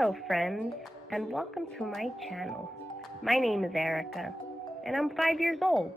Hello, friends, and welcome to my channel. My name is Erika, and I'm five years old.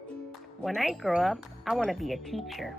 When I grow up, I want to be a teacher.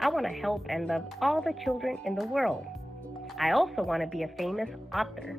I want to help and love all the children in the world. I also want to be a famous author.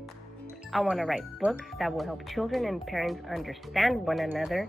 I want to write books that will help children and parents understand one another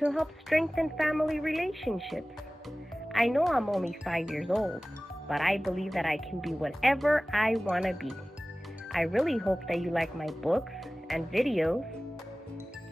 to help strengthen family relationships. I know I'm only five years old, but I believe that I can be whatever I want to be. I really hope that you like my books and videos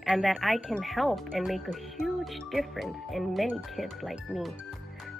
and that I can help and make a huge difference in many kids like me.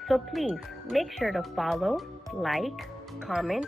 So please make sure to follow, like, comment,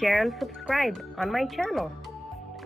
share, and subscribe on my channel.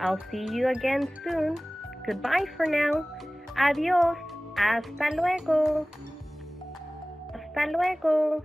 I'll see you again soon. Goodbye for now. Adios. Hasta luego. Hasta luego.